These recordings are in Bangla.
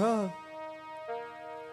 আচ্ছা।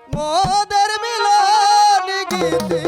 মোদের মিলন গীতি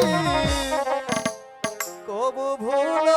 কবু ভুল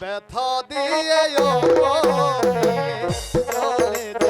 ব্যথা দিয়ে চলে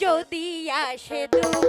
যদি আসে তুমি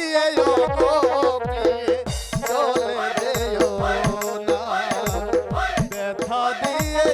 দিয়ে ব্যথা দিয়ে